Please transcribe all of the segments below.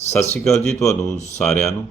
ਸਤਿ ਸ਼੍ਰੀ ਅਕਾਲ ਜੀ ਤੁਹਾਨੂੰ ਸਾਰਿਆਂ ਨੂੰ।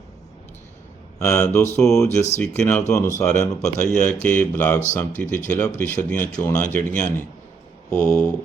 ਦੋਸਤੋ, ਜਿਸ ਤਰੀਕੇ ਨਾਲ ਤੁਹਾਨੂੰ ਸਾਰਿਆਂ ਨੂੰ ਪਤਾ ਹੀ ਹੈ ਕਿ ਬਲਾਕ ਸੰਮਤੀ ਤੇ ਜ਼ਿਲ੍ਹਾ ਪ੍ਰੀਸ਼ਦ ਦੀਆਂ ਚੋਣਾਂ ਜਿਹੜੀਆਂ ਨੇ, ਉਹ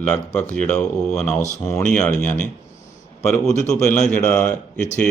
ਲਗਭਗ ਜਿਹੜਾ ਉਹ ਅਨਾਉਂਸ ਹੋਣ ਹੀ ਵਾਲੀਆਂ ਨੇ। ਪਰ ਉਹਦੇ ਤੋਂ ਪਹਿਲਾਂ ਜਿਹੜਾ ਇੱਥੇ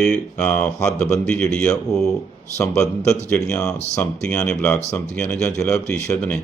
ਹੱਦਬੰਦੀ ਜਿਹੜੀ ਆ, ਉਹ ਸੰਬੰਧਿਤ ਜਿਹੜੀਆਂ ਸੰਮਤੀਆਂ ਨੇ, ਬਲਾਕ ਸੰਮਤੀਆਂ ਨੇ ਜਾਂ ਜ਼ਿਲ੍ਹਾ ਪ੍ਰੀਸ਼ਦ ਨੇ,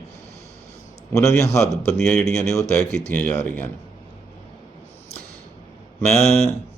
ਉਹਨਾਂ ਦੀਆਂ ਹੱਦਬੰਦੀਆਂ ਜਿਹੜੀਆਂ ਨੇ, ਉਹ ਤੈਅ ਕੀਤੀਆਂ ਜਾ ਰਹੀਆਂ ਨੇ। ਮੈਂ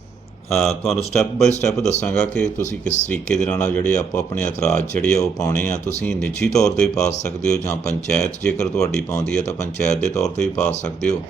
ਤੁਹਾਨੂੰ ਸਟੈਪ ਬਾਈ ਸਟੈਪ ਦੱਸਾਂਗਾ ਕਿ ਤੁਸੀਂ ਕਿਸ ਤਰੀਕੇ ਦੇ ਨਾਲ ਜਿਹੜੇ ਆਪੋ ਆਪਣੇ ਇਤਰਾਜ਼ ਜਿਹੜੇ ਆ ਉਹ ਪਾਉਣੇ ਆ। ਤੁਸੀਂ ਨਿੱਜੀ ਤੌਰ ਤੇ ਵੀ ਪਾ ਸਕਦੇ ਹੋ ਜਾਂ ਪੰਚਾਇਤ ਜੇਕਰ ਤੁਹਾਡੀ ਪਾਉਂਦੀ ਹੈ ਤਾਂ ਪੰਚਾਇਤ ਦੇ ਤੌਰ ਤੇ ਵੀ ਪਾ ਸਕਦੇ ਹੋ।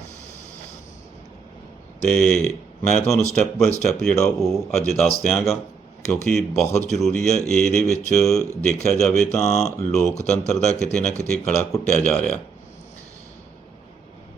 ਤੇ ਮੈਂ ਤੁਹਾਨੂੰ ਸਟੈਪ ਬਾਈ ਸਟੈਪ ਜਿਹੜਾ ਉਹ ਅੱਜ ਦੱਸ ਦਿਆਂਗਾ, ਕਿਉਂਕਿ ਬਹੁਤ ਜ਼ਰੂਰੀ ਹੈ ਇਹਦੇ ਵਿੱਚ ਦੇਖਿਆ ਜਾਵੇ ਤਾਂ ਲੋਕਤੰਤਰ ਦਾ ਕਿਤੇ ਨਾ ਕਿਤੇ ਗਲਾ ਘੁੱਟਿਆ ਜਾ ਰਿਹਾ।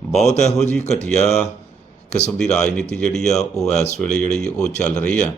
ਬਹੁਤ ਇਹੋ ਜੀ ਘਟੀਆ ਕਿਸਮ ਦੀ ਰਾਜਨੀਤੀ ਜਿਹੜੀ ਆ, ਉਹ ਇਸ ਵੇਲੇ ਜਿਹੜੀ ਉਹ ਚੱਲ ਰਹੀ ਆ।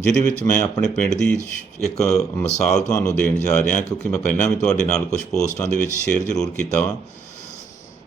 ਜਿਹਦੇ ਵਿੱਚ ਮੈਂ ਆਪਣੇ ਪਿੰਡ ਦੀ ਇੱਕ ਮਿਸਾਲ ਤੁਹਾਨੂੰ ਦੇਣ ਜਾ ਰਿਹਾ, ਕਿਉਂਕਿ ਮੈਂ ਪਹਿਲਾਂ ਵੀ ਤੁਹਾਡੇ ਨਾਲ ਕੁਝ ਪੋਸਟਾਂ ਦੇ ਵਿੱਚ ਸ਼ੇਅਰ ਜ਼ਰੂਰ ਕੀਤਾ ਵਾ,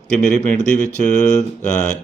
ਕਿ ਮੇਰੇ ਪਿੰਡ ਦੇ ਵਿੱਚ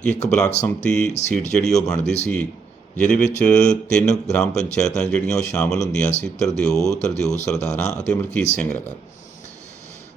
ਇੱਕ ਬਲਾਕ ਸੰਮਤੀ ਸੀਟ ਜਿਹੜੀ ਉਹ ਬਣਦੀ ਸੀ, ਜਿਹਦੇ ਵਿੱਚ ਤਿੰਨ ਗ੍ਰਾਮ ਪੰਚਾਇਤਾਂ ਜਿਹੜੀਆਂ ਉਹ ਸ਼ਾਮਲ ਹੁੰਦੀਆਂ ਸੀ, ਤਰਦਿਓ ਤਰਦਿਓ ਸਰਦਾਰਾਂ ਅਤੇ ਮਲਕੀਤ ਸਿੰਘ ਨਗਰ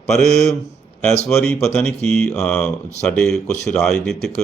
ਪਰ ਇਸ ਵਾਰੀ ਪਤਾ ਨਹੀਂ ਕੀ ਸਾਡੇ ਕੁਝ ਰਾਜਨੀਤਿਕ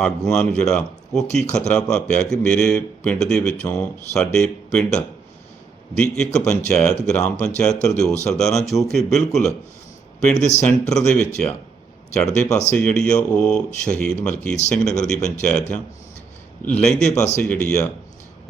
ਆਗੂਆਂ ਨੂੰ ਜਿਹੜਾ, ਉਹ ਕੀ ਖਤਰਾ ਭਾਪਿਆ ਕਿ ਮੇਰੇ ਪਿੰਡ ਦੇ ਵਿੱਚੋਂ ਸਾਡੇ ਪਿੰਡ ਦੀ ਇੱਕ ਪੰਚਾਇਤ, ਗ੍ਰਾਮ ਪੰਚਾਇਤ ਤਰਦਿਓ ਸਰਦਾਰਾਂ, ਜੋ ਕਿ ਬਿਲਕੁਲ ਪਿੰਡ ਦੇ ਸੈਂਟਰ ਦੇ ਵਿੱਚ ਆ, ਚੜ੍ਹਦੇ ਪਾਸੇ ਜਿਹੜੀ ਆ, ਉਹ ਸ਼ਹੀਦ ਮਲਕੀਤ ਸਿੰਘ ਨਗਰ ਦੀ ਪੰਚਾਇਤ ਆ, ਲਹਿੰਦੇ ਪਾਸੇ ਜਿਹੜੀ ਆ,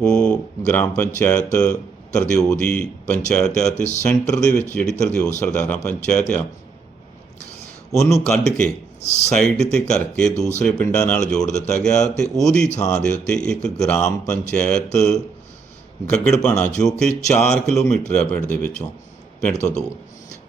ਉਹ ਗ੍ਰਾਮ ਪੰਚਾਇਤ ਤਰਦਿਓ ਦੀ ਪੰਚਾਇਤ ਆ ਤੇ ਸੈਂਟਰ ਦੇ ਵਿੱਚ ਜਿਹੜੀ ਤਰਦਿਓ ਸਰਦਾਰਾਂ ਪੰਚਾਇਤ ਆ, ਉਹਨੂੰ ਕੱਢ ਕੇ ਸਾਈਡ ਤੇ ਕਰਕੇ ਦੂਸਰੇ ਪਿੰਡਾਂ ਨਾਲ ਜੋੜ ਦਿੱਤਾ ਗਿਆ ਤੇ ਉਹਦੀ ਥਾਂ ਦੇ ਉੱਤੇ ਇੱਕ ਗ੍ਰਾਮ ਪੰਚਾਇਤ ਗੱਗੜਪਾਣਾ ਜੋ ਕਿ 4 ਕਿਲੋਮੀਟਰ ਆ ਪਿੰਡ ਦੇ ਵਿੱਚੋਂ, ਪਿੰਡ ਤੋਂ ਦੋ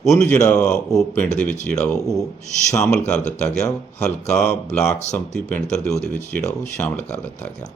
ਉਹਨੂੰ ਜਿਹੜਾ ਵਾ, ਉਹ ਪਿੰਡ ਦੇ ਵਿੱਚ ਜਿਹੜਾ ਵਾ, ਉਹ ਸ਼ਾਮਲ ਕਰ ਦਿੱਤਾ ਗਿਆ। ਹਲਕਾ ਬਲਾਕ ਸੰਮਤੀ ਪਿੰਡ ਤਰਦਿਓ ਦੇ ਵਿੱਚ ਜਿਹੜਾ ਉਹ ਸ਼ਾਮਲ ਕਰ ਦਿੱਤਾ ਗਿਆ।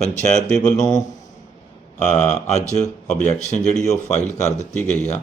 ਪੰਚਾਇਤ ਦੇ ਵੱਲੋਂ ਅੱਜ ਆਬਜੈਕਸ਼ਨ ਜਿਹੜੀ ਉਹ ਫਾਈਲ ਕਰ ਦਿੱਤੀ ਗਈ ਆ।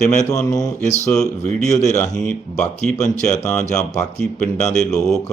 ਤੇ ਮੈਂ ਤੁਹਾਨੂੰ ਇਸ ਵੀਡੀਓ ਦੇ ਰਾਹੀਂ ਬਾਕੀ ਪੰਚਾਇਤਾਂ ਜਾਂ ਬਾਕੀ ਪਿੰਡਾਂ ਦੇ ਲੋਕ,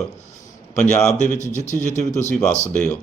ਪੰਜਾਬ ਦੇ ਵਿੱਚ ਜਿੱਥੇ ਜਿੱਥੇ ਵੀ ਤੁਸੀਂ ਵੱਸਦੇ ਹੋ,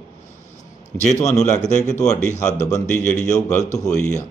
ਜੇ ਤੁਹਾਨੂੰ ਲੱਗਦਾ ਹੈ ਕਿ ਤੁਹਾਡੀ ਹੱਦਬੰਦੀ ਜਿਹੜੀ ਆ ਉਹ ਗਲਤ ਹੋਈ ਆ,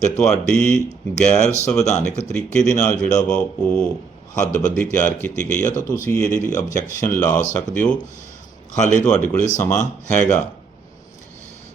ਤੇ ਤੁਹਾਡੀ ਗੈਰ ਸੰਵਿਧਾਨਿਕ ਤਰੀਕੇ ਦੇ ਨਾਲ ਜਿਹੜਾ ਵਾ ਉਹ ਹੱਦਬੰਦੀ ਤਿਆਰ ਕੀਤੀ ਗਈ ਆ, ਤਾਂ ਤੁਸੀਂ ਇਹਦੇ ਲਈ ਆਬਜੈਕਸ਼ਨ ਲਾ ਸਕਦੇ ਹੋ। ਹਾਲੇ ਤੁਹਾਡੇ ਕੋਲੇ ਸਮਾਂ ਹੈਗਾ।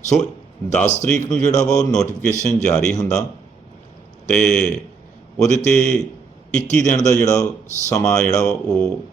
ਸੋ 10 ਤਰੀਕ ਨੂੰ ਜਿਹੜਾ ਵਾ ਉਹ ਨੋਟੀਫਿਕੇਸ਼ਨ ਜਾਰੀ ਹੁੰਦਾ ਤੇ ਉਹਦੇ ਤੇ 21 ਦਿਨ ਦਾ ਜਿਹੜਾ ਸਮਾਂ ਜਿਹੜਾ ਵਾ ਉਹ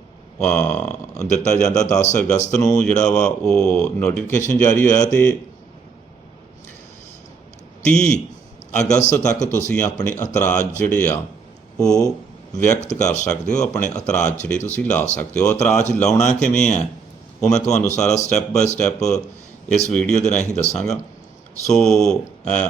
ਦਿੱਤਾ ਜਾਂਦਾ। 10 ਅਗਸਤ ਨੂੰ ਜਿਹੜਾ ਵਾ ਉਹ ਨੋਟੀਫਿਕੇਸ਼ਨ ਜਾਰੀ ਹੋਇਆ ਤੇ 30 ਅਗਸਤ ਤੱਕ ਤੁਸੀਂ ਆਪਣੇ ਇਤਰਾਜ਼ ਜਿਹੜੇ ਆ ਉਹ ਵਿਅਕਤ ਕਰ ਸਕਦੇ ਹੋ, ਆਪਣੇ ਇਤਰਾਜ਼ ਜਿਹੜੇ ਤੁਸੀਂ ਲਾ ਸਕਦੇ ਹੋ। ਇਤਰਾਜ਼ ਲਾਉਣਾ ਕਿਵੇਂ ਹੈ, ਉਹ ਮੈਂ ਤੁਹਾਨੂੰ ਸਾਰਾ ਸਟੈਪ ਬਾਏ ਸਟੈਪ ਇਸ ਵੀਡੀਓ ਦੇ ਰਾਹੀਂ ਦੱਸਾਂਗਾ। ਸੋ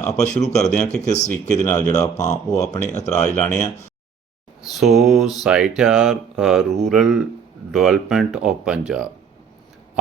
ਆਪਾਂ ਸ਼ੁਰੂ ਕਰਦੇ ਹਾਂ ਕਿ ਕਿਸ ਤਰੀਕੇ ਦੇ ਨਾਲ ਜਿਹੜਾ ਆਪਾਂ ਉਹ ਆਪਣੇ ਇਤਰਾਜ਼ ਲਾਣੇ ਆ। ਸੋ ਸਾਈਟ ਆ rural development of Punjab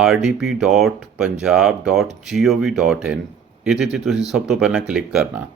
rdp.punjab.gov.in ਇਹਦੇ ਤੇ ਤੁਸੀਂ ਸਭ ਤੋਂ ਪਹਿਲਾਂ ਕਲਿੱਕ ਕਰਨਾ।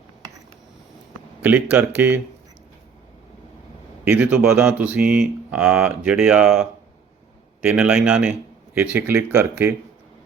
ਕਲਿੱਕ ਕਰਕੇ ਇਹਦੇ ਤੋਂ ਬਾਅਦ ਤੁਸੀਂ ਜਿਹੜੇ ਆ ਤਿੰਨ ਲਾਈਨਾਂ ਨੇ, ਇੱਥੇ ਕਲਿੱਕ ਕਰਕੇ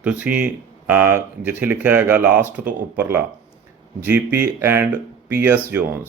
ਤੁਸੀਂ ਜਿੱਥੇ ਲਿਖਿਆ ਹੈਗਾ ਲਾਸਟ ਤੋਂ ਉੱਪਰਲਾ GP and PS zones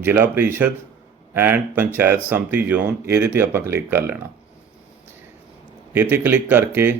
Zila Parishad and Panchayat Samiti zone ਇਹਦੇ ਤੇ ਆਪਾਂ ਕਲਿੱਕ ਕਰ ਲੈਣਾ। ਇਹ ਤੇ ਕਲਿੱਕ ਕਰਕੇ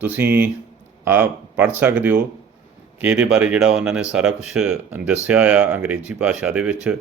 ਤੁਸੀਂ ਆ ਪੜ੍ਹ ਸਕਦੇ ਹੋ ਕਿ ਇਹਦੇ ਬਾਰੇ ਜਿਹੜਾ ਉਹਨਾਂ ਨੇ ਸਾਰਾ ਕੁਝ ਦੱਸਿਆ ਆ ਅੰਗਰੇਜ਼ੀ ਭਾਸ਼ਾ ਦੇ ਵਿੱਚ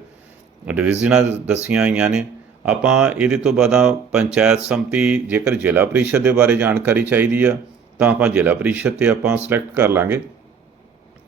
ਡਿਵੀਜ਼ਨਾਂ ਦੱਸੀਆਂ ਹੋਈਆਂ ਨੇ। ਆਪਾਂ ਇਹਦੇ ਤੋਂ ਬਾਅਦ ਪੰਚਾਇਤ ਸੰਮਤੀ, ਜੇਕਰ ਜ਼ਿਲ੍ਹਾ ਪ੍ਰੀਸ਼ਦ ਦੇ ਬਾਰੇ ਜਾਣਕਾਰੀ ਚਾਹੀਦੀ ਆ ਤਾਂ ਆਪਾਂ ਜ਼ਿਲ੍ਹਾ ਪ੍ਰੀਸ਼ਦ ਤੇ ਆਪਾਂ ਸਿਲੈਕਟ ਕਰ ਲਾਂਗੇ।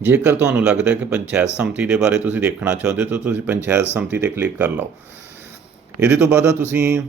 ਜੇਕਰ ਤੁਹਾਨੂੰ ਲੱਗਦਾ ਹੈ ਕਿ ਪੰਚਾਇਤ ਸੰਮਤੀ ਦੇ ਬਾਰੇ ਤੁਸੀਂ ਦੇਖਣਾ ਚਾਹੁੰਦੇ ਹੋ, ਤਾਂ ਤੁਸੀਂ ਪੰਚਾਇਤ ਸੰਮਤੀ ਤੇ ਕਲਿੱਕ ਕਰ ਲਓ। ਇਹਦੇ ਤੋਂ ਬਾਅਦ ਤੁਸੀਂ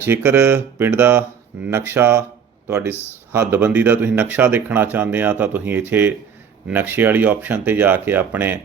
ਜੇਕਰ ਪਿੰਡ ਦਾ ਨਕਸ਼ਾ ਤੁਹਾਡੀ ਸ- ਹੱਦਬੰਦੀ ਦਾ ਤੁਸੀਂ ਨਕਸ਼ਾ ਦੇਖਣਾ ਚਾਹੁੰਦੇ ਆ, ਤਾਂ ਤੁਸੀਂ ਇੱਥੇ ਨਕਸ਼ੇ ਵਾਲੀ ਆਪਸ਼ਨ ਤੇ ਜਾ ਕੇ ਆਪਣੇ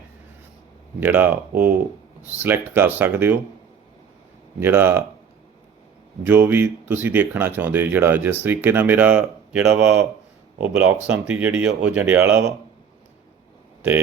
ਜਿਹੜਾ ਉਹ ਸਿਲੈਕਟ ਕਰ ਸਕਦੇ ਹੋ। ਜਿਹੜਾ ਜੋ ਵੀ ਤੁਸੀਂ ਦੇਖਣਾ ਚਾਹੁੰਦੇ ਹੋ, ਜਿਹੜਾ ਜਿਸ ਤਰੀਕੇ ਨਾਲ ਮੇਰਾ ਜਿਹੜਾ ਵਾ, ਉਹ ਬਲਾਕ ਸੰਮਤੀ ਜਿਹੜੀ ਆ, ਉਹ ਜੰਡਿਆਲਾ ਵਾ। ਤੇ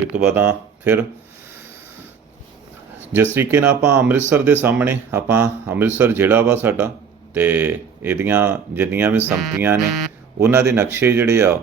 ਇਹ ਤੋਂ ਬਾਅਦ ਆ ਫਿਰ ਜਿਸ ਤਰੀਕੇ ਨਾਲ ਆਪਾਂ ਅੰਮ੍ਰਿਤਸਰ ਦੇ ਸਾਹਮਣੇ, ਆਪਾਂ ਅੰਮ੍ਰਿਤਸਰ ਜ਼ਿਲ੍ਹਾ ਵਾ ਸਾਡਾ, ਤੇ ਇਹਦੀਆਂ ਜਿੰਨੀਆਂ ਵੀ ਸੰਮਤੀਆਂ ਨੇ, ਉਹਨਾਂ ਦੇ ਨਕਸ਼ੇ ਜਿਹੜੇ ਆ,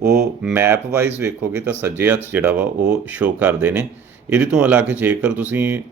ਉਹ ਮੈਪ ਵਾਈਜ਼ ਵੇਖੋਗੇ ਤਾਂ ਸੱਜੇ ਹੱਥ ਜਿਹੜਾ ਵਾ, ਉਹ ਸ਼ੋ ਕਰਦੇ ਨੇ। ਇਹਦੇ ਤੋਂ ਅਲੱਗ ਜੇਕਰ ਤੁਸੀਂ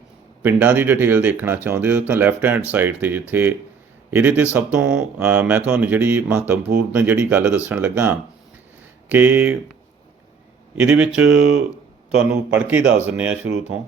ਪਿੰਡਾਂ ਦੀ ਡਿਟੇਲ ਦੇਖਣਾ ਚਾਹੁੰਦੇ ਹੋ, ਤਾਂ ਲੈਫਟ ਹੈਂਡ ਸਾਈਡ ਤੇ ਜਿੱਥੇ ਇਹਦੇ ਤੇ ਸਭ ਤੋਂ ਮੈਂ ਤੁਹਾਨੂੰ ਜਿਹੜੀ ਮਹੱਤਵਪੂਰਨ ਜਿਹੜੀ ਗੱਲ ਦੱਸਣ ਲੱਗਾ ਕਿ ਇਹਦੇ ਵਿੱਚ ਤੁਹਾਨੂੰ ਪੜ੍ਹ ਕੇ ਦੱਸ ਦਿੰਦੇ ਆ ਸ਼ੁਰੂ ਤੋਂ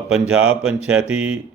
ਪੰਜਾਬ ਪੰਚਾਇਤੀ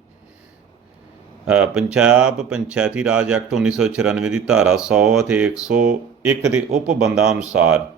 ਪੰਜਾਬ ਪੰਚਾਇਤੀ ਰਾਜ ਐਕਟ 1994 ਦੀ ਧਾਰਾ 100 ਅਤੇ 101 ਦੇ ਉਪ ਬੰਦਾਂ ਅਨੁਸਾਰ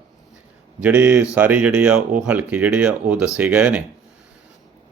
ਜਿਹੜੇ ਸਾਰੇ ਜਿਹੜੇ ਆ ਉਹ ਹਲਕੇ ਜਿਹੜੇ ਆ ਉਹ ਦੱਸੇ ਗਏ ਨੇ।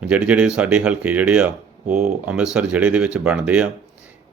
ਜਿਹੜੇ ਜਿਹੜੇ ਸਾਡੇ ਹਲਕੇ ਜਿਹੜੇ ਆ ਉਹ ਅੰਮ੍ਰਿਤਸਰ ਜ਼ਿਲ੍ਹੇ ਦੇ ਵਿੱਚ ਬਣਦੇ ਆ।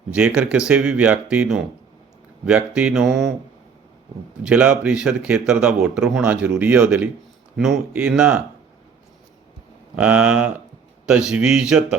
ਜੇਕਰ ਕਿਸੇ ਵੀ ਵਿਅਕਤੀ ਨੂੰ ਵਿਅਕਤੀ ਨੂੰ ਜ਼ਿਲ੍ਹਾ ਪ੍ਰੀਸ਼ਦ ਖੇਤਰ ਦਾ ਵੋਟਰ ਹੋਣਾ ਜ਼ਰੂਰੀ ਹੈ ਉਹਦੇ ਲਈ, ਨੂੰ ਇਹਨਾਂ ਤਜਵੀਜ਼ਤ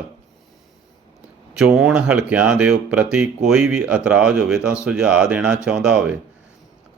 ਚੋਣ ਹਲਕਿਆਂ ਦੇ ਪ੍ਰਤੀ ਕੋਈ ਵੀ ਇਤਰਾਜ਼ ਹੋਵੇ ਤਾਂ ਸੁਝਾਅ ਦੇਣਾ ਚਾਹੁੰਦਾ ਹੋਵੇ,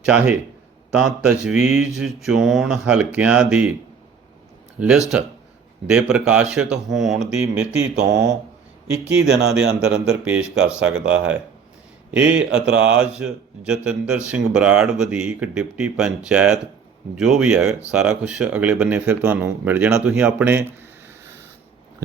ਚਾਹੇ ਤਾਂ ਤਜਵੀਜ਼ ਚੋਣ ਹਲਕਿਆਂ ਦੀ ਲਿਸਟ ਦੇ ਪ੍ਰਕਾਸ਼ਿਤ ਹੋਣ ਦੀ ਮਿਤੀ ਤੋਂ 21 ਦਿਨਾਂ ਦੇ ਅੰਦਰ ਅੰਦਰ ਪੇਸ਼ ਕਰ ਸਕਦਾ ਹੈ। ਇਹ ਇਤਰਾਜ਼ ਜਤਿੰਦਰ ਸਿੰਘ ਬਰਾੜ, ਵਧੀਕ ਡਿਪਟੀ ਪੰਚਾਇਤ, ਜੋ ਵੀ ਹੈ, ਸਾਰਾ ਕੁਝ ਅਗਲੇ ਬੰਨੇ ਫਿਰ ਤੁਹਾਨੂੰ ਮਿਲ ਜਾਣਾ। ਤੁਸੀਂ ਆਪਣੇ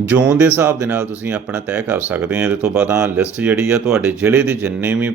ਜ਼ੋਨ ਦੇ ਹਿਸਾਬ ਦੇ ਨਾਲ ਤੁਸੀਂ ਆਪਣਾ ਤੈਅ ਕਰ ਸਕਦੇ ਹੋ। ਇਹਦੇ ਤੋਂ ਬਾਅਦ ਆ ਲਿਸਟ ਜਿਹੜੀ ਆ, ਤੁਹਾਡੇ ਜ਼ਿਲ੍ਹੇ ਦੇ ਜਿੰਨੇ ਵੀ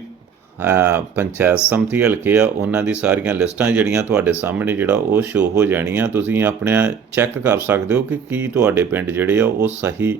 ਪੰਚਾਇਤ ਸਮਤੀ ਹਲਕੇ ਆ, ਉਹਨਾਂ ਦੀ ਸਾਰੀਆਂ ਲਿਸਟਾਂ ਜਿਹੜੀਆਂ ਤੁਹਾਡੇ ਸਾਹਮਣੇ ਜਿਹੜਾ ਉਹ ਸ਼ੋ ਹੋ ਜਾਣੀਆਂ। ਤੁਸੀਂ ਆਪਣੇ ਚੈੱਕ ਕਰ ਸਕਦੇ ਹੋ ਕਿ ਕੀ ਤੁਹਾਡੇ ਪਿੰਡ ਜਿਹੜੇ ਆ, ਉਹ ਸਹੀ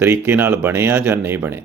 ਤਰੀਕੇ ਨਾਲ ਬਣੇ ਆ ਜਾਂ ਨਹੀਂ ਬਣੇ।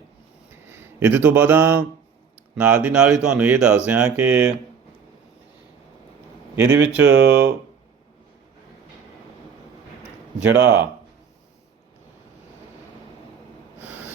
ਇਹਦੇ ਤੋਂ ਬਾਅਦ ਨਾਲ ਦੀ ਨਾਲ ਹੀ ਤੁਹਾਨੂੰ ਇਹ ਦੱਸ ਦਿਆਂ ਕਿ ਇਹਦੇ ਵਿੱਚ ਜਿਹੜਾ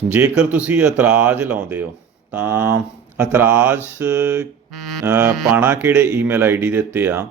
ਜੇਕਰ ਤੁਸੀਂ ਇਤਰਾਜ਼ ਲਾਉਂਦੇ ਹੋ ਤਾਂ ਇਤਰਾਜ਼ ਅ, ਪਾਣਾ ਕਿਹੜੇ ਈਮੇਲ ਆਈਡੀ ਦੇ ਉੱਤੇ ਆ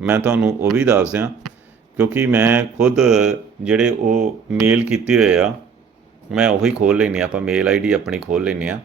ਮੈਂ ਤੁਹਾਨੂੰ ਉਹ ਵੀ ਦੱਸ ਦਿਆਂ ਕਿਉਂਕਿ ਮੈਂ ਖੁਦ ਜਿਹੜੇ ਉਹ ਮੇਲ ਕੀਤੇ ਹੋਏ ਆ ਮੈਂ ਉਹੀ ਖੋਲ ਲੈਨੇ ਆਪਾਂ ਮੇਲ ਆਈਡੀ ਆਪਣੀ ਖੋਲ ਲੈਨੇ ਆ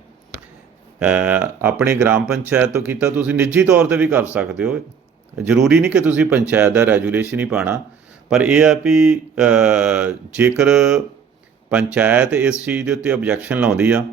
ਆਪਣੇ ਗ੍ਰਾਮ ਪੰਚਾਇਤ ਤੋਂ ਕੀਤਾ, ਤੁਸੀਂ ਨਿੱਜੀ ਤੌਰ ਤੇ ਵੀ ਕਰ ਸਕਦੇ ਹੋ। ਜ਼ਰੂਰੀ ਨਹੀਂ ਕਿ ਤੁਸੀਂ ਪੰਚਾਇਤ ਦਾ ਰੈਜੂਲੇਸ਼ਨ ਹੀ ਪਾਣਾ ਪਰ ਇਹ ਆ ਵੀ ਜੇਕਰ ਪੰਚਾਇਤ ਇਸ ਚੀਜ਼ ਦੇ ਉੱਤੇ ਆਬਜੈਕਸ਼ਨ ਲਾਉਂਦੀ ਆ,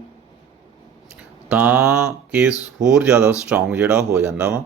ਤਾਂ ਕੇਸ ਹੋਰ ਜ਼ਿਆਦਾ ਸਟਰੋਂਗ ਜਿਹੜਾ ਹੋ ਜਾਂਦਾ ਵਾ।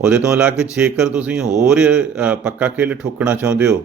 ਉਹਦੇ ਤੋਂ ਅਲੱਗ ਜੇਕਰ ਤੁਸੀਂ ਹੋਰ ਪੱਕਾ ਕਿੱਲ ਠੋਕਣਾ ਚਾਹੁੰਦੇ ਹੋ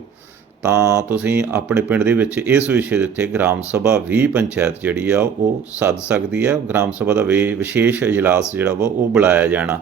ਤਾਂ ਤੁਸੀਂ ਆਪਣੇ ਪਿੰਡ ਦੇ ਵਿੱਚ ਇਸ ਵਿਸ਼ੇ ਦੇ ਉੱਤੇ ਗ੍ਰਾਮ ਸਭਾ ਵੀ ਪੰਚਾਇਤ ਜਿਹੜੀ ਆ, ਉਹ ਸੱਦ ਸਕਦੀ ਹੈ ਗ੍ਰਾਮ ਸਭਾ ਦਾ ਵੇ- ਵਿਸ਼ੇਸ਼ ਇਜਲਾਸ ਜਿਹੜਾ ਵਾ, ਉਹ ਬੁਲਾਇਆ ਜਾਣਾ।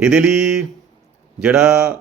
ਇਹਦੇ ਲਈ ਜਿਹੜਾ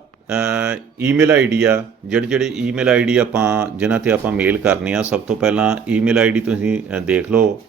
ਈਮੇਲ ਆਈਡੀ ਆ, ਜਿਹੜੇ ਜਿਹੜੇ ਈਮੇਲ ਆਈਡੀ ਆਪਾਂ, ਜਿਨ੍ਹਾਂ ਤੇ ਆਪਾਂ ਮੇਲ ਕਰਨੀ ਆ, ਸਭ ਤੋਂ ਪਹਿਲਾਂ ਈਮੇਲ ਆਈਡੀ ਤੁਸੀਂ ਦੇਖ ਲਓ।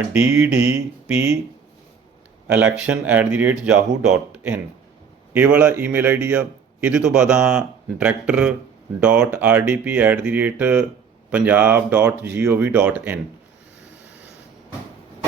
ddp election@yahoo.in ਇਹ ਵਾਲਾ ਈਮੇਲ ਆਈਡੀ ਆ। ਇਹਦੇ ਤੋਂ ਬਾਅਦ ਆ director.rdp@punjab.gov.in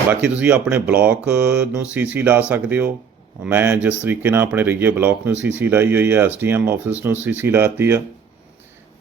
ਬਾਕੀ ਤੁਸੀਂ ਆਪਣੇ ਬਲਾਕ ਨੂੰ ਸੀਸੀ ਲਾ ਸਕਦੇ ਹੋ। ਮੈਂ ਜਿਸ ਤਰੀਕੇ ਨਾਲ ਆਪਣੇ ਰਈਏ ਬਲਾਕ ਨੂੰ ਸੀਸੀ ਲਾਈ ਹੋਈ ਹੈ ਐਸਡੀਐਮ ਆਫਿਸ ਨੂੰ ਸੀਸੀ ਲਾਤੀ ਆ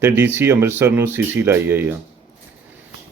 ਤੇ ਡੀਸੀ ਅੰਮ੍ਰਿਤਸਰ ਨੂੰ ਸੀਸੀ ਲਾਈ ਹੋਈ ਆ।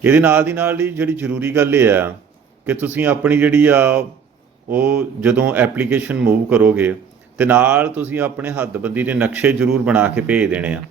ਇਹਦੇ ਨਾਲ ਦੀ ਨਾਲ ਹੀ ਜਿਹੜੀ ਜ਼ਰੂਰੀ ਗੱਲ ਇਹ ਆ ਕਿ ਤੁਸੀਂ ਆਪਣੀ ਜਿਹੜੀ ਆ ਉਹ ਜਦੋਂ ਐਪਲੀਕੇਸ਼ਨ ਮੂਵ ਕਰੋਗੇ ਤੇ ਨਾਲ ਤੁਸੀਂ ਆਪਣੇ ਹੱਦਬੰਦੀ ਦੇ ਨਕਸ਼ੇ ਜ਼ਰੂਰ ਬਣਾ ਕੇ ਭੇਜ ਦੇਣੇ ਆ।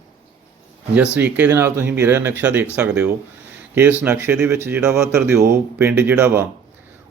ਜਿਸ ਤਰੀਕੇ ਦੇ ਨਾਲ ਤੁਸੀਂ ਮੇਰਾ ਨਕਸ਼ਾ ਦੇਖ ਸਕਦੇ ਹੋ ਕਿ ਇਸ ਨਕਸ਼ੇ ਦੇ ਵਿੱਚ ਜਿਹੜਾ ਵਾ ਤਰਦਿਓ ਪਿੰਡ ਜਿਹੜਾ ਵਾ,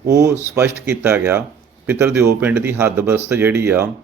ਉਹ ਸਪਸ਼ਟ ਕੀਤਾ ਗਿਆ। ਕਿ ਤਰਦਿਓ ਪਿੰਡ ਦੀ ਹੱਦ ਬਸਤ ਜਿਹੜੀ ਆ,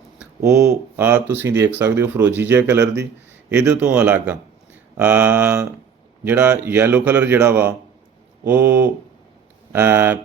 ਉਹ ਆ ਤੁਸੀਂ ਦੇਖ ਸਕਦੇ ਹੋ ਫਰੋਜੀ ਜਿਹਾ ਕਲਰ ਦੀ, ਇਹਦੇ ਤੋਂ ਅਲੱਗ ਆ। ਜਿਹੜਾ ਯੈਲੋ ਕਲਰ ਜਿਹੜਾ ਵਾ, ਉਹ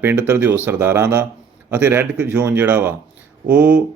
ਪਿੰਡ ਤਰਦਿਓ ਸਰਦਾਰਾਂ ਦਾ ਅਤੇ ਰੈੱਡ ਜ਼ੋਨ ਜਿਹੜਾ ਵਾ, ਉਹ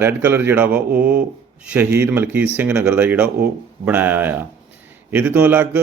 ਰੈੱਡ ਕਲਰ ਜਿਹੜਾ ਵਾ, ਉਹ ਸ਼ਹੀਦ ਮਲਕੀਤ ਸਿੰਘ ਨਗਰ ਦਾ ਜਿਹੜਾ ਉਹ ਬਣਾਇਆ ਆ ਇਹਦੇ ਤੋਂ ਅਲੱਗ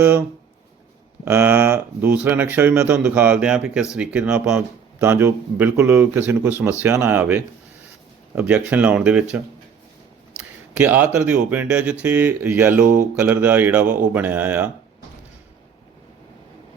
ਦੂਸਰਾ ਨਕਸ਼ਾ ਵੀ ਮੈਂ ਤੁਹਾਨੂੰ ਦਿਖਾ ਦਿਆਂ ਵੀ ਕਿਸ ਤਰੀਕੇ ਨਾਲ ਆਪਾਂ ਤਾਂ ਜੋ ਬਿਲਕੁਲ ਕਿਸੇ ਨੂੰ ਕੋਈ ਸਮੱਸਿਆ ਨਾ ਆਵੇ ਆਬਜੈਕਸ਼ਨ ਲਾਉਣ ਦੇ ਵਿੱਚ, ਕਿ ਆਹ ਤਰ੍ਹਾਂ ਦੀ ਉਹ ਪਿੰਡ ਹੈ ਜਿੱਥੇ ਯੈਲੋ ਕਲਰ ਦਾ ਜਿਹੜਾ ਵਾ ਉਹ ਬਣਿਆ ਆ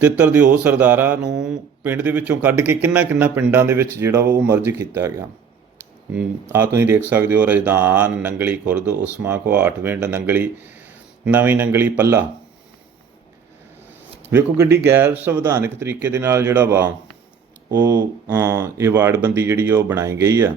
ਤਿੱਤਰ ਦੇ ਉਹ ਸਰਦਾਰਾਂ ਨੂੰ ਪਿੰਡ ਦੇ ਵਿੱਚੋਂ ਕੱਢ ਕੇ ਕਿੰਨਾ ਕਿੰਨਾ ਪਿੰਡਾਂ ਦੇ ਵਿੱਚ ਜਿਹੜਾ ਵਾ ਉਹ ਮਰਜ ਕੀਤਾ ਗਿਆ। ਆ ਤੁਸੀਂ ਦੇਖ ਸਕਦੇ ਹੋ ਰਜਦਾਨ, ਨੰਗਲੀ ਖੁਰਦ, ਉਸਮਾ ਘਵਾਟ ਪਿੰਡ ਨੰਗਲੀ, ਨਵੀਂ ਨੰਗਲੀ ਪੱਲਾ। ਵੇਖੋ ਗੱਡੀ ਗੈਰ ਸੰਵਿਧਾਨਕ ਤਰੀਕੇ ਦੇ ਨਾਲ ਜਿਹੜਾ ਵਾ, ਉਹ ਇਹ ਵਾਰਡਬੰਦੀ ਜਿਹੜੀ ਆ, ਉਹ ਬਣਾਈ ਗਈ ਆ।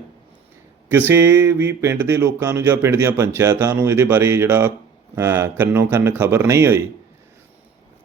ਕਿਸੇ ਵੀ ਪਿੰਡ ਦੇ ਲੋਕਾਂ ਨੂੰ ਜਾਂ ਪਿੰਡ ਦੀਆਂ ਪੰਚਾਇਤਾਂ ਨੂੰ ਇਹਦੇ ਬਾਰੇ ਜਿਹੜਾ ਕੰਨੋ ਕੰਨ ਖਬਰ ਨਹੀਂ ਹੋਈ।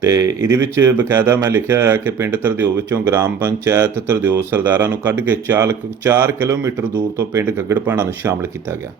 ਤੇ ਇਹਦੇ ਵਿੱਚ ਬਕਾਇਦਾ ਮੈਂ ਲਿਖਿਆ ਹੋਇਆ ਕਿ ਪਿੰਡ ਤਰਦਿਓ ਵਿੱਚੋਂ ਗ੍ਰਾਮ ਪੰਚਾਇਤ ਤਰਦਿਓ ਸਰਦਾਰਾਂ ਨੂੰ ਕੱਢ ਕੇ 4 4 ਕਿਲੋਮੀਟਰ ਦੂਰ ਤੋਂ ਪਿੰਡ ਗੱਗੜਪਾਣਾ ਨੂੰ ਸ਼ਾਮਲ ਕੀਤਾ ਗਿਆ।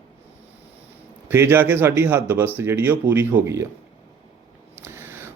ਫੇਰ ਜਾ ਕੇ ਸਾਡੀ ਹੱਦ ਹੱਦਬਸਤ ਜਿਹੜੀ ਆ ਉਹ ਪੂਰੀ ਹੋ ਗਈ ਆ।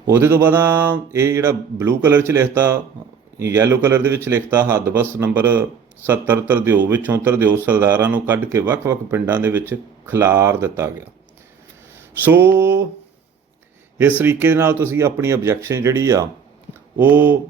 ਉਹਦੇ ਤੋਂ ਬਾਅਦ ਇਹ ਜਿਹੜਾ ਬਲੂ ਕਲਰ ਚ ਲਿਖਤਾ ਯੈਲੋ ਕਲਰ ਦੇ ਵਿੱਚ ਲਿਖਤਾ ਹੱਦ ਹੱਦਬਸਤ ਨੰਬਰ 70 ਤਰਦਿਓ ਵਿੱਚੋਂ ਤਰਦਿਓ ਸਰਦਾਰਾਂ ਨੂੰ ਕੱਢ ਕੇ ਵੱਖ-ਵੱਖ ਪਿੰਡਾਂ ਦੇ ਵਿੱਚ ਖਿਲਾਰ ਦਿੱਤਾ ਗਿਆ। ਸੋ ਇਸ ਤਰੀਕੇ ਦੇ ਨਾਲ ਤੁਸੀਂ ਆਪਣੀ ਆਬਜੈਕਸ਼ਨ ਜਿਹੜੀ ਆ, ਉਹ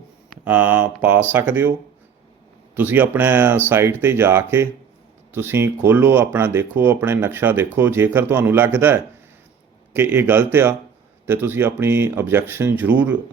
ਪਾ ਸਕਦੇ ਹੋ। ਤੁਸੀਂ ਆਪਣੇ ਸਾਈਟ ਤੇ ਜਾ ਕੇ ਤੁਸੀਂ ਖੋਲੋ, ਆਪਣਾ ਦੇਖੋ, ਆਪਣੇ ਨਕਸ਼ਾ ਦੇਖੋ। ਜੇਕਰ ਤੁਹਾਨੂੰ ਲੱਗਦਾ ਹੈ ਕਿ ਇਹ ਗਲਤ ਆ, ਤੇ ਤੁਸੀਂ ਆਪਣੀ ਆਬਜੈਕਸ਼ਨ ਜ਼ਰੂਰ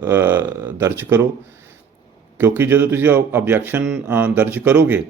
ਦਰਜ ਕਰੋ। ਕਿਉਂਕਿ ਜਦੋਂ ਤੁਸੀਂ ਆਬਜੈਕਸ਼ਨ ਦਰਜ ਕਰੋਗੇ,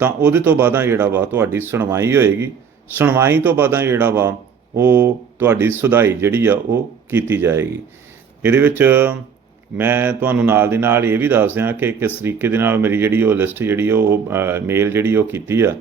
ਤਾਂ ਉਹਦੇ ਤੋਂ ਬਾਅਦਾਂ ਜਿਹੜਾ ਵਾ ਤੁਹਾਡੀ ਸੁਣਵਾਈ ਹੋਏਗੀ। ਸੁਣਵਾਈ ਤੋਂ ਬਾਅਦਾਂ ਜਿਹੜਾ ਵਾ ਉਹ ਤੁਹਾਡੀ ਸੁਧਾਈ ਜਿਹੜੀ ਆ ਉਹ ਕੀਤੀ ਜਾਏਗੀ। ਇਹਦੇ ਵਿੱਚ ਮੈਂ ਤੁਹਾਨੂੰ ਨਾਲ ਦੀ ਨਾਲ ਇਹ ਵੀ ਦੱਸ ਦਿਆਂ ਕਿ ਕਿਸ ਤਰੀਕੇ ਦੇ ਨਾਲ ਮੇਰੀ ਜਿਹੜੀ ਉਹ ਲਿਸਟ ਜਿਹੜੀ ਉਹ ਮੇਲ ਜਿਹੜੀ ਉਹ ਕੀਤੀ ਆ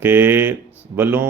ਕਿ ਵੱਲੋਂ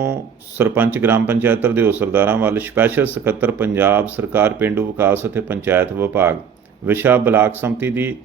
ਸਰਪੰਚ ਗ੍ਰਾਮ ਪੰਚਾਇਤ ਤਰਦਿਓ ਸਰਦਾਰਾਂ ਵੱਲ ਸਪੈਸ਼ਲ ਸਕੱਤਰ ਪੰਜਾਬ ਸਰਕਾਰ ਪਿੰਡੂ ਵਿਕਾਸ ਅਤੇ ਪੰਚਾਇਤ ਵਿਭਾਗ ਵਿਸ਼ਾ ਬਲਾਕ ਸੰਮਤੀ ਦੀ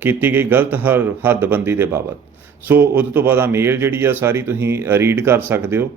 ਕੀਤੀ ਗਈ ਗਲਤ ਹੱਦਬੰਦੀ ਦੇ ਬਾਬਤ। ਸੋ ਉਹਦੇ ਤੋਂ ਬਾਅਦ ਆ ਮੇਲ ਜਿਹੜੀ ਆ ਸਾਰੀ ਤੁਸੀਂ ਰੀਡ ਕਰ ਸਕਦੇ ਹੋ।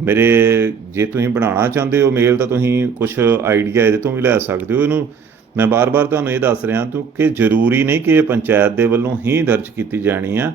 ਮੇਰੇ, ਜੇ ਤੁਸੀਂ ਬਣਾਉਣਾ ਚਾਹੁੰਦੇ ਹੋ ਮੇਲ, ਤਾਂ ਤੁਸੀਂ ਕੁਝ ਆਈਡੀਆ ਇਹਦੇ ਤੋਂ ਵੀ ਲੈ ਸਕਦੇ ਹੋ। ਇਹਨੂੰ ਮੈਂ ਬਾਰ-ਬਾਰ ਤੁਹਾਨੂੰ ਇਹ ਦੱਸ ਰਿਹਾ ਤੂੰ ਕਿ ਜ਼ਰੂਰੀ ਨਹੀਂ ਕਿ ਇਹ ਪੰਚਾਇਤ ਦੇ ਵੱਲੋਂ ਹੀ ਦਰਜ ਕੀਤੀ ਜਾਣੀ ਆ।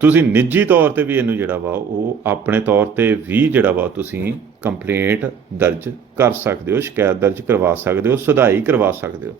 ਤੁਸੀਂ ਨਿੱਜੀ ਤੌਰ ਤੇ ਵੀ ਇਹਨੂੰ ਜਿਹੜਾ ਵਾ, ਉਹ ਆਪਣੇ ਤੌਰ ਤੇ ਵੀ ਜਿਹੜਾ ਵਾ, ਤੁਸੀਂ ਕੰਪਲੇਂਟ ਦਰਜ ਕਰ ਸਕਦੇ ਹੋ, ਸ਼ਿਕਾਇਤ ਦਰਜ ਕਰਵਾ ਸਕਦੇ ਹੋ, ਸੁਧਾਈ ਕਰਵਾ ਸਕਦੇ ਹੋ।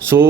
ਸੋ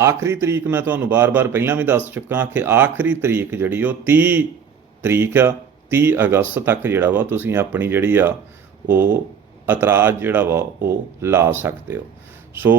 ਆਖਰੀ ਤਰੀਕ ਮੈਂ ਤੁਹਾਨੂੰ ਬਾਰ-ਬਾਰ ਪਹਿਲਾਂ ਵੀ ਦੱਸ ਚੁੱਕਾ ਕਿ ਆਖਰੀ ਤਰੀਕ ਜਿਹੜੀ ਉਹ 30 ਤਰੀਕ ਆ। 30 ਅਗਸਤ ਤੱਕ ਜਿਹੜਾ ਵਾ ਤੁਸੀਂ ਆਪਣੀ ਜਿਹੜੀ ਆ ਉਹ ਇਤਰਾਜ਼ ਜਿਹੜਾ ਵਾ ਉਹ ਲਾ ਸਕਦੇ ਹੋ। ਸੋ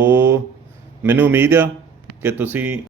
ਮੈਨੂੰ ਉਮੀਦ ਆ ਕਿ ਤੁਸੀਂ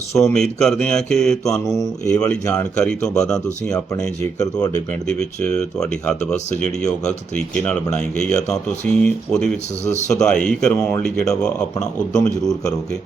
ਸੋ ਉਮੀਦ ਕਰਦੇ ਆ ਕਿ ਤੁਹਾਨੂੰ ਇਹ ਵਾਲੀ ਜਾਣਕਾਰੀ ਤੋਂ ਬਾਅਦਾਂ ਤੁਸੀਂ ਆਪਣੇ ਜੇਕਰ ਤੁਹਾਡੇ ਪਿੰਡ ਦੇ ਵਿੱਚ ਤੁਹਾਡੀ ਹੱਦਬਸਤ ਜਿਹੜੀ ਆ ਉਹ ਗਲਤ ਤਰੀਕੇ ਨਾਲ ਬਣਾਈ ਗਈ ਆ, ਤਾਂ ਤੁਸੀਂ ਉਹਦੇ ਵਿੱਚ ਸ- ਸੁਧਾਈ ਕਰਵਾਉਣ ਲਈ ਜਿਹੜਾ ਵਾ ਆਪਣਾ ਉਦਮ ਜ਼ਰੂਰ ਕਰੋਗੇ।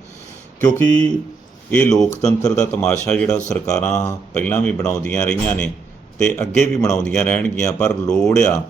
ਕਿਉਂਕਿ ਇਹ ਲੋਕਤੰਤਰ ਦਾ ਤਮਾਸ਼ਾ ਜਿਹੜਾ ਸਰਕਾਰਾਂ ਪਹਿਲਾਂ ਵੀ ਬਣਾਉਂਦੀਆਂ ਰਹੀਆਂ ਨੇ ਤੇ ਅੱਗੇ ਵੀ ਬਣਾਉਂਦੀਆਂ ਰਹਿਣਗੀਆਂ, ਪਰ ਲੋੜ ਆ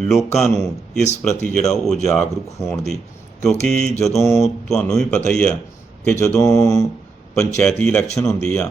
ਲੋਕਾਂ ਨੂੰ ਇਸ ਪ੍ਰਤੀ ਜਿਹੜਾ ਉਹ ਜਾਗਰੂਕ ਹੋਣ ਦੀ। ਕਿਉਂਕਿ ਜਦੋਂ ਤੁਹਾਨੂੰ ਵੀ ਪਤਾ ਹੀ ਹੈ ਕਿ ਜਦੋਂ ਪੰਚਾਇਤੀ ਇਲੈਕਸ਼ਨ ਹੁੰਦੀ ਆ,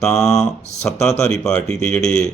ਤਾਂ ਸੱਤਾਧਾਰੀ ਪਾਰਟੀ ਦੇ ਜਿਹੜੇ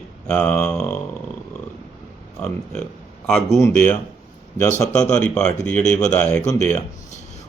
ਆਗੂ ਹੁੰਦੇ ਆ ਜਾਂ ਸੱਤਾਧਾਰੀ ਪਾਰਟੀ ਦੇ ਜਿਹੜੇ ਵਿਧਾਇਕ ਹੁੰਦੇ ਆ,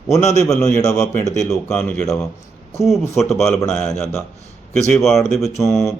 ਉਹਨਾਂ ਦੇ ਵੱਲੋਂ ਜਿਹੜਾ ਵਾ ਪਿੰਡ ਦੇ ਲੋਕਾਂ ਨੂੰ ਜਿਹੜਾ ਵਾ ਖੂਬ ਫੁੱਟਬਾਲ ਬਣਾਇਆ ਜਾਂਦਾ। ਕਿਸੇ ਵਾਰਡ ਦੇ ਵਿੱਚੋਂ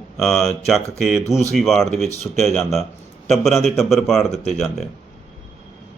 ਚੱਕ ਕੇ ਦੂਸਰੀ ਵਾਰਡ ਦੇ ਵਿੱਚ ਸੁੱਟਿਆ ਜਾਂਦਾ। ਟੱਬਰਾਂ ਦੇ ਟੱਬਰ ਪਾੜ ਦਿੱਤੇ ਜਾਂਦੇ।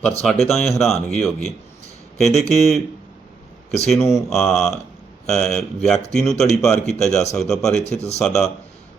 ਪਰ ਸਾਡੇ ਤਾਂ ਇਹ ਹੈਰਾਨਗੀ ਹੋ ਗਈ। ਕਹਿੰਦੇ ਕਿ ਕਿਸੇ ਨੂੰ ਵਿਅਕਤੀ ਨੂੰ ਤੜੀ ਪਾਰ ਕੀਤਾ ਜਾ ਸਕਦਾ, ਪਰ ਇੱਥੇ ਤਾਂ ਸਾਡਾ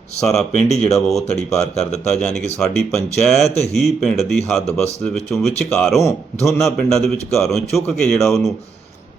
ਸਾਰਾ ਪਿੰਡ ਹੀ ਜਿਹੜਾ ਵਾ ਉਹ ਤੜੀ ਪਾਰ ਕਰ ਦਿੱਤਾ। ਯਾਨੀ ਕਿ ਸਾਡੀ ਪੰਚਾਇਤ ਹੀ ਪਿੰਡ ਦੀ ਹੱਦ ਬਸ ਦੇ ਵਿੱਚੋਂ ਵਿਚਕਾਰੋਂ, ਦੋਨਾਂ ਪਿੰਡਾਂ ਦੇ ਵਿਚਕਾਰੋਂ ਚੁੱਕ ਕੇ ਜਿਹੜਾ ਉਹਨੂੰ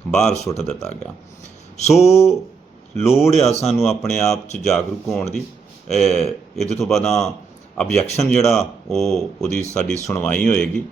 ਬਾਹਰ ਸੁੱਟ ਦਿੱਤਾ ਗਿਆ। ਸੋ ਲੋੜ ਆ ਸਾਨੂੰ ਆਪਣੇ ਆਪ 'ਚ ਜਾਗਰੂਕ ਹੋਣ ਦੀ। ਇਹਦੇ ਤੋਂ ਬਾਅਦ ਆਬਜੈਕਸ਼ਨ ਜਿਹੜਾ, ਉਹ ਉਹਦੀ ਸਾਡੀ ਸੁਣਵਾਈ ਹੋਏਗੀ।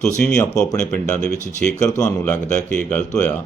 ਤੁਸੀਂ ਵੀ ਆਪੋ ਆਪਣੇ ਪਿੰਡਾਂ ਦੇ ਵਿੱਚ ਜੇਕਰ ਤੁਹਾਨੂੰ ਲੱਗਦਾ ਕਿ ਇਹ ਗਲਤ ਹੋਇਆ,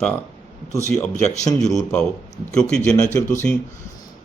ਤਾਂ ਤੁਸੀਂ ਆਬਜੈਕਸ਼ਨ ਜ਼ਰੂਰ ਪਾਓ। ਕਿਉਂਕਿ ਜਿੰਨਾ ਚਿਰ ਤੁਸੀਂ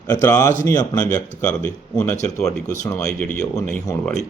ਇਤਰਾਜ਼ ਨਹੀਂ ਆਪਣਾ ਵਿਅਕਤ ਕਰਦੇ ਉਹਨਾਂ ਚਿਰ ਤੁਹਾਡੀ ਕੋਈ ਸੁਣਵਾਈ ਜਿਹੜੀ ਆ, ਉਹ ਨਹੀਂ ਹੋਣ ਵਾਲੀ।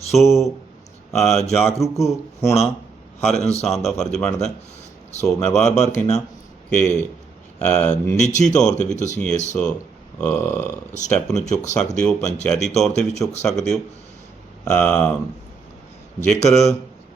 ਸੋ ਜਾਗਰੂਕ ਹੋਣਾ ਹਰ ਇਨਸਾਨ ਦਾ ਫਰਜ਼ ਬਣਦਾ। ਸੋ ਮੈਂ ਵਾਰ-ਵਾਰ ਕਹਿਣਾ ਕਿ ਨਿੱਜੀ ਤੌਰ ਤੇ ਵੀ ਤੁਸੀਂ ਇਸ ਸਟੈਪ ਨੂੰ ਚੁੱਕ ਸਕਦੇ ਹੋ, ਪੰਚਾਇਤੀ ਤੌਰ ਤੇ ਵੀ ਚੁੱਕ ਸਕਦੇ ਹੋ। ਜੇਕਰ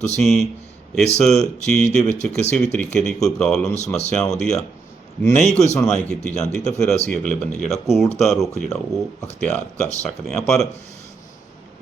ਤੁਸੀਂ ਇਸ ਚੀਜ਼ ਦੇ ਵਿੱਚ ਕਿਸੇ ਵੀ ਤਰੀਕੇ ਦੀ ਕੋਈ ਪ੍ਰੋਬਲਮ, ਸਮੱਸਿਆ ਆਉਂਦੀ ਆ, ਨਹੀਂ ਕੋਈ ਸੁਣਵਾਈ ਕੀਤੀ ਜਾਂਦੀ, ਤਾਂ ਫਿਰ ਅਸੀਂ ਅਗਲੇ ਬੰਨੇ ਜਿਹੜਾ ਕੋਰਟ ਦਾ ਰੁਖ ਜਿਹੜਾ ਉਹ ਅਖਤਿਆਰ ਕਰ ਸਕਦੇ ਹਾਂ। ਪਰ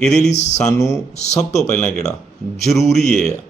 ਇਹਦੇ ਲਈ ਸਾਨੂੰ ਸਭ ਤੋਂ ਪਹਿਲਾਂ ਜਿਹੜਾ ਜ਼ਰੂਰੀ ਇਹ ਹੈ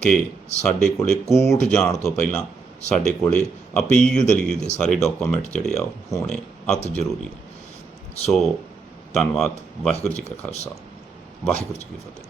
ਕਿ ਸਾਡੇ ਕੋਲੇ ਕੋਰਟ ਜਾਣ ਤੋਂ ਪਹਿਲਾਂ ਸਾਡੇ ਕੋਲੇ ਅਪੀਲ ਦਲੀਲ ਦੇ ਸਾਰੇ ਡਾਕੂਮੈਂਟ ਜਿਹੜੇ ਆ ਉਹ ਹੋਣੇ ਅਤ ਜ਼ਰੂਰੀ ਨੇ। ਸੋ ਧੰਨਵਾਦ, ਵਾਹਿਗੁਰੂ ਜੀ ਕਾ ਖਾਲਸਾ, ਵਾਹਿਗੁਰੂ ਜੀ ਕੀ ਫਤਿਹ।